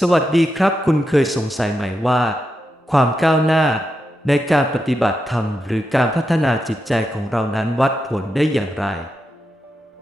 สวัสดีครับ คุณเคยสงสัยไหมว่า ความก้าวหน้าในการปฏิบัติธรรม หรือการพัฒนาจิตใจของเรานั้นวัดผลได้อย่างไร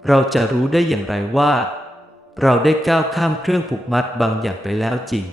เราจะรู้ได้อย่างไรว่า เราได้ก้าวข้ามเครื่องผูกมัดบางอย่างไปแล้วจริง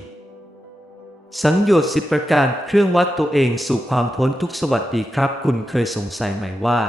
สังโยชน์สิประการเครื่องวัดตัวเองสู่ความพ้นทุกสวัสดีครับ คุณเคยสงสัยไหมว่า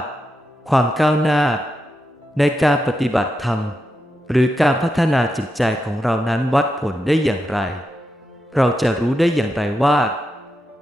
ความก้าวหน้า ในการปฏิบัติธรรม หรือการพัฒนาจิตใจของเรานั้นวัดผลได้อย่างไร เราจะรู้ได้อย่างไรว่า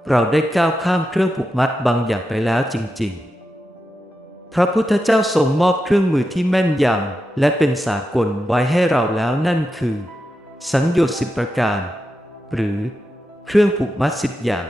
เราได้ก้าวข้ามเครื่องผูกมัดบางอย่างไปแล้วจริง ๆ พระพุทธเจ้าทรงมอบเครื่องมือที่แม่นยำและเป็นสากลไว้ให้เราแล้วนั่นคือ สังโยชน์สิบประการ หรือเครื่องผูกมัดสิบอย่าง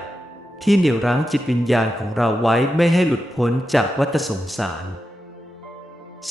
ที่เหนี่ยวรั้งจิตวิญญาณของเราไว้ไม่ให้หลุดพ้นจากวัฏสงสาร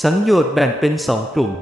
สังโยชน์แบ่งเป็นสองกลุ่ม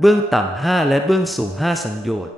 เบื้องต่ำห้าและเบื้องสูงห้าสังโยชน์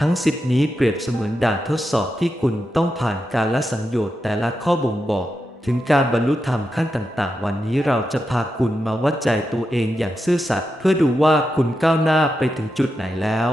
ทั้งสิบนี้เปรียบเสมือนด่านทดสอบที่คุณต้องผ่านการละสังโยชน์แต่ละข้อบ่งบอกถึงการบรรลุธรรมขั้นต่าง ๆ วันนี้เราจะพาคุณมาวัดใจตัวเองอย่างซื่อสัตย์เพื่อดูว่าคุณก้าวหน้าไปถึงจุดไหนแล้ว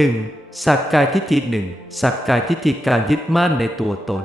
1. สักกายทิฏฐิหนึ่งสักกายทิฏฐิการยึดมั่นในตัวตน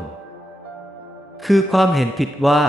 คือความเห็นผิดว่า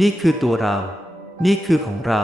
นี่คือตัวเรา นี่คือของเรา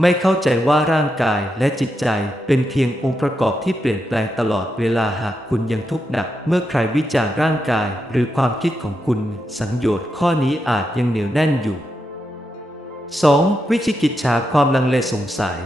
ไม่เข้าใจว่าร่างกายและจิตใจเป็นเพียงองค์ประกอบที่เปลี่ยนแปลงตลอดเวลาหากคุณยังทุกข์หนัก เมื่อใครวิจารณ์ร่างกายหรือความคิดของคุณ สังโยชน์ข้อนี้อาจยังเหนียวแน่นอยู่ 2. วิจิกิจฉาความลังเลสงสัย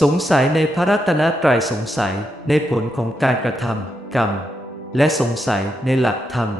สงสัยในพระรัตนตรัยสงสัยในผลของการกระทำกรรม และสงสัยในหลักธรรม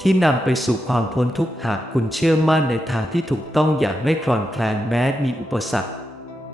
ที่นำไปสู่ความพ้นทุกข์หากคุณเชื่อมั่นในทางที่ถูกต้องอย่างไม่คลอนแคลนแม้มีอุปสรรค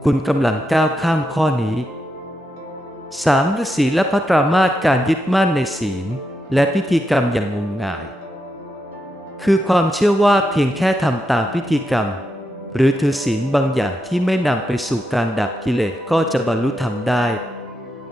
คุณกำลังก้าวข้ามข้อนี้ 3. ฤาษีและพระตรามาสการยึดมั่นในศีล และพิธีกรรมอย่างงมงาย คือความเชื่อว่าเพียงแค่ทำตามพิธีกรรม หรือถือศีลบางอย่างที่ไม่นำไปสู่การดับกิเลสก็จะบรรลุธรรมได้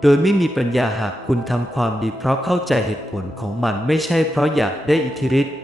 โดยไม่มีปัญญาหากคุณทำความดีเพราะเข้าใจเหตุผลของมันไม่ใช่เพราะอยากได้อิทธิฤทธิ์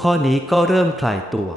ข้อนี้ก็เริ่มคลายตัว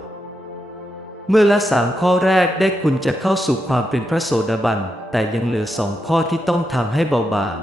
เมื่อละสามข้อแรกได้คุณจะเข้าสู่ความเป็นพระโสดาบัน แต่ยังเหลือสองข้อที่ต้องทำให้เบาบาง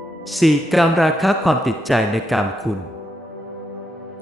4. การราคะความติดใจในกามคุณ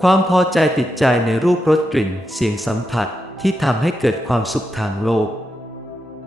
ความพอใจติดใจในรูปรสกลิ่นเสียงสัมผัสที่ทำให้เกิดความสุขทางโลก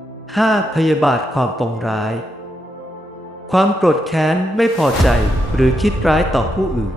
5. พยาบาทความปองร้าย ความโกรธแค้นไม่พอใจหรือคิดร้ายต่อผู้อื่น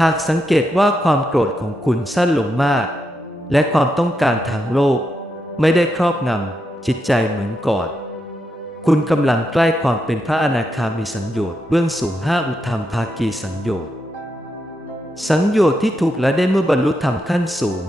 หากสังเกตว่าความโกรธของคุณสั้นลงมาก และความต้องการทางโลก ไม่ได้ครอบงำจิตใจเหมือนก่อน คุณกำลังใกล้ความเป็นพระอนาคามีสังโยชน์เบื้องสูงห้าอุธรรมภากีสังโยชน์สังโยชน์ที่ถูกและได้เมื่อบรรลุธรรมขั้นสูง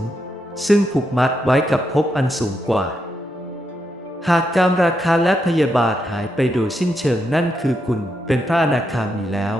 ซึ่งผูกมัดไว้กับภพอันสูงกว่า หากการราคาและพยาบาทหายไปโดยสิ้นเชิงนั่นคือคุณเป็นพระอนาคามีแล้ว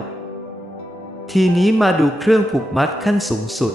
ทีนี้มาดูเครื่องผูกมัดขั้นสูงสุด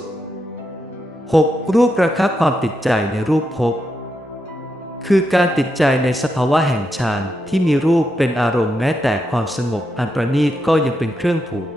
6. รูประคับความติดใจในรูปภพคือการติดใจในสภาวะแห่งฌานที่มีรูปเป็นอารมณ์แม้แต่ความสงบอันประณีตก็ยังเป็นเครื่องผูก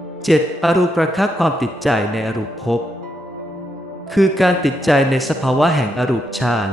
7. อรูประคับความติดใจในอรูปภพคือการติดใจในสภาวะแห่งอรูปฌาน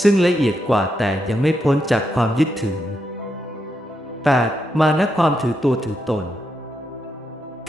ซึ่งละเอียดกว่าแต่ยังไม่พ้นจากความยึดถือ 8. มานะความถือตัวถือตน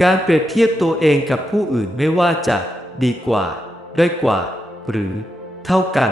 การเปรียบเทียบตัวเองกับผู้อื่นไม่ว่าจะดีกว่า ด้อยกว่า หรือ เท่ากัน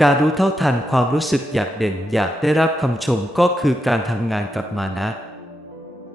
การรู้เท่าทันความรู้สึกอยากเด่นอยากได้รับคำชมก็คือการทำงานกับมานะ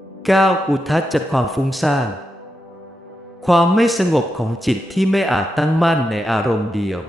9. อุทัศจากความฟุ้งซ่านความไม่สงบของจิตที่ไม่อาจตั้งมั่นในอารมณ์เดียว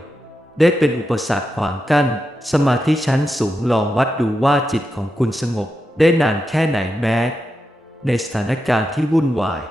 ได้เป็นอุปสรรคขวางกั้น สมาธิชั้นสูงลองวัดดูว่าจิตของคุณสงบได้นานแค่ไหนแม้ ในสถานการณ์ที่วุ่นวาย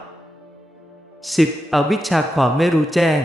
10. อวิชชาความไม่รู้แจ้ง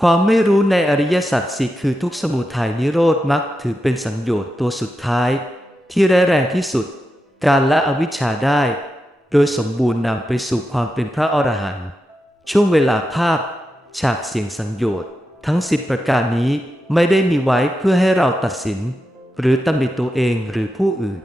ความไม่รู้ในอริยสัจสี่คือทุกสมุทัยนิโรธมักถือเป็นสังโยชน์ตัวสุดท้าย ที่ร้ายแรงที่สุด การละอวิชชาได้ โดยสมบูรณ์นำไปสู่ความเป็นพระอรหันต์ช่วงเวลาภาพ ฉากเสียงสังโยชน์ ทั้งสิบประการนี้ไม่ได้มีไว้เพื่อให้เราตัดสิน หรือตำหนิตัวเองหรือผู้อื่น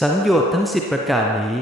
สังโยชน์ทั้งสิบประการนี้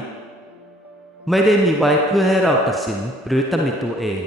ไม่ได้มีไว้เพื่อให้เราตัดสินหรือตำหนิตัวเอง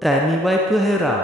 แต่มีไว้เพื่อให้เรา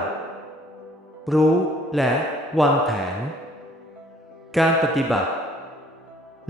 รู้และวางแผน การปฏิบัติ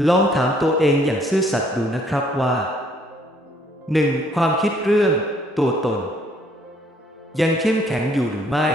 ลองถามตัวเองอย่างซื่อสัตย์ดูนะครับว่า 1. ความคิดเรื่องตัวตน ยังเข้มแข็งอยู่หรือไม่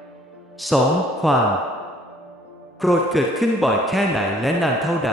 2. ความโกรธเกิดขึ้นบ่อยแค่ไหนและนานเท่าใด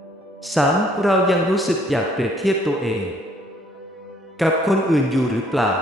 3. เรายังรู้สึกอยากเปรียบเทียบตัวเอง กับคนอื่นอยู่หรือเปล่า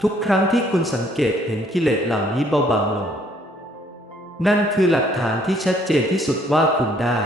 ทุกครั้งที่คุณสังเกตเห็นกิเลสเหล่านี้เบาบางลง นั่นคือหลักฐานที่ชัดเจนที่สุดว่าคุณได้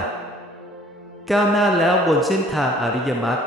ก้าวหน้าแล้วบนเส้นทางอริยมรรค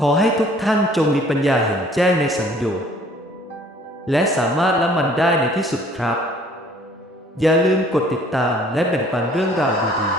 ขอให้ทุกท่านจงมีปัญญาเห็นแจ้งในสัญโยชน์และสามารถละมันได้ในที่สุดครับ อย่าลืมกดติดตามและแบ่งปันเรื่องราวดี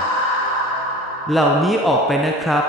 ๆ เหล่านี้ออกไปนะครับ